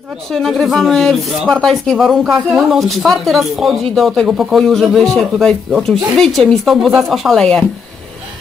Dwa, trzy, nagrywamy w spartańskich warunkach. Mój mąż czwarty raz wchodzi do tego pokoju, żeby się tutaj o czymś... Wyjdźcie mi stąd, bo zaraz oszaleję.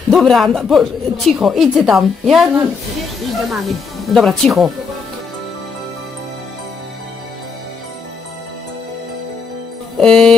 Dobra, no, bo, cicho, idźcie tam. Ja... Idź do mamy. Dobra, cicho.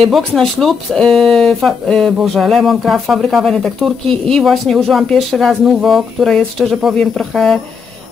Yy, boks na ślub, yy, fa, yy, Boże, Lemoncraft, fabryka weny tekturki i właśnie użyłam pierwszy raz Nuvo, które jest szczerze powiem trochę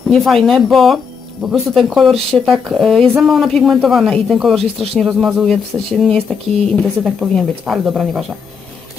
niefajne, bo po prostu ten kolor się tak, yy, jest za mało napigmentowane i ten kolor się strasznie rozmazuje, w sensie nie jest taki intensywny jak powinien być, ale dobra, nieważne.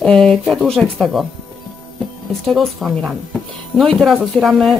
Yy, kwiatuszek z tego, z czego? Z Familan. No i teraz otwieramy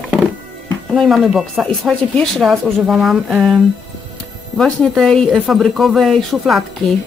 no i mamy boksa. I słuchajcie, pierwszy raz używałam em, właśnie tej e, fabrykowej szufladki.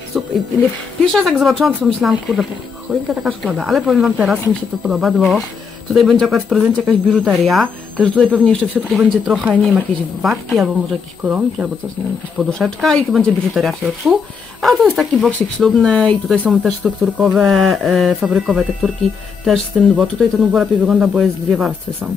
Pierwszy raz jak zobaczyłam, to pomyślałam, kurde, choinka taka szkoda. Ale powiem Wam teraz, mi się to podoba, bo tutaj będzie akurat w prezencie jakaś biżuteria. Także tutaj pewnie jeszcze w środku będzie trochę, nie wiem, jakieś watki, albo może jakieś koronki, albo coś, nie wiem, jakaś poduszeczka i tu będzie biżuteria w środku. A to jest taki boksik ślubny i tutaj są też tekturkowe, e, fabrykowe tekturki też z tym, bo tutaj to nubo lepiej wygląda, bo jest dwie warstwy są.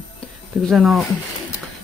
Także no,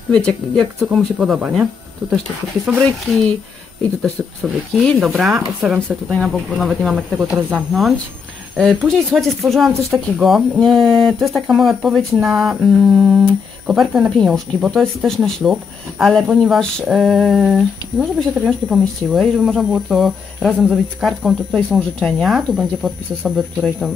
wiecie, jak co komu się podoba, nie? Tu też tekturki z fabryki i tu też tekturki z fabryki. Dobra, odstawiam sobie tutaj na bok, bo nawet nie mam jak tego teraz zamknąć. E, Później, słuchajcie, stworzyłam coś takiego. E, To jest taka moja odpowiedź na mm, kopertę na pieniążki, bo to jest też na ślub, ale ponieważ, e, no żeby się te pieniążki pomieściły i żeby można było to razem zrobić z kartką, to tutaj są życzenia, tu będzie podpis osoby, której to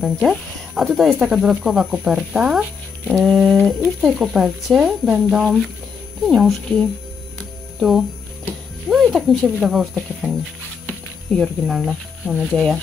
będzie, a tutaj jest taka dodatkowa koperta e, i w tej kopercie będą pieniążki tu. No i tak mi się wydawało, że takie fajne i oryginalne, mam nadzieję.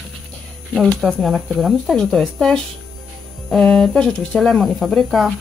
No już teraz nie mam jak tego dać, także to jest też. E, też oczywiście lemon i fabryka.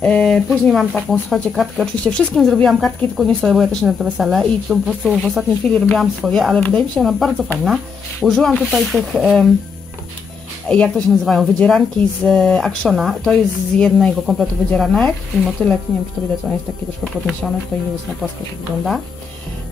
E, później mam taką, słuchajcie, kartkę. Oczywiście wszystkim zrobiłam kartki, tylko nie sobie, bo ja też nie na to wesele i tu po prostu w ostatniej chwili robiłam swoje, ale wydaje mi się ona bardzo fajna. Użyłam tutaj tych, em, jak to się nazywają, wydzieranki z e, Actiona. To jest z jednego kompletu wydzieranek. I motylek, nie wiem czy to widać, on jest taki troszkę podniesiony, tutaj nie jest na płasko, to wygląda.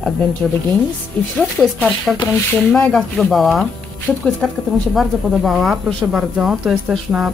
Adventure Begins. I w środku jest kartka, która mi się mega podobała. Środku jest kartka, która mi się bardzo podobała. Proszę bardzo, to jest też na y,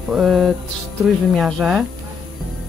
trójwymiarze.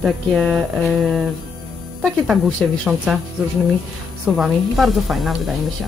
Takie, e, takie tagusie wiszące z różnymi słowami. Bardzo fajna, wydaje mi się.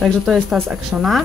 Także to jest ta z Actiona.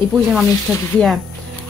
I później mam jeszcze dwie.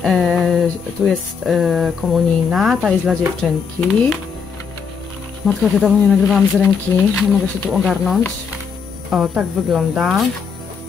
E, tu jest komunijna, ta jest dla dziewczynki. Matka, dawno nie nagrywałam z ręki, nie mogę się tu ogarnąć. O, tak wygląda.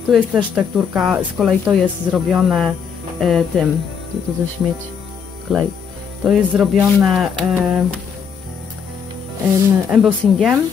Tu jest też tekturka, z kolei to jest zrobione e, tym, tu to ze śmieć, klej. To jest zrobione e, em, embossingiem.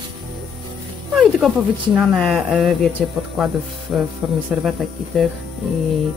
No i tylko powycinane, e, wiecie, podkłady w, w formie serwetek i tych i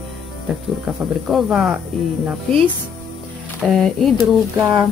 tekturka fabrykowa i napis. E, I druga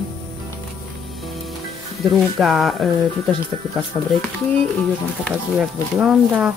druga, y, tu też jest tekturka z fabryki i już Wam pokazuję jak wygląda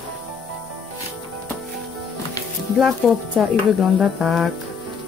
dla chłopca i wygląda tak.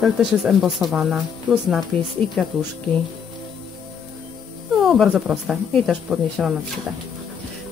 Tak też jest embosowana plus napis i kwiatuszki. No bardzo proste. I też podniesiona na 3D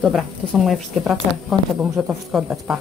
dobra, to są moje wszystkie prace. Kończę, bo muszę to wszystko oddać, pa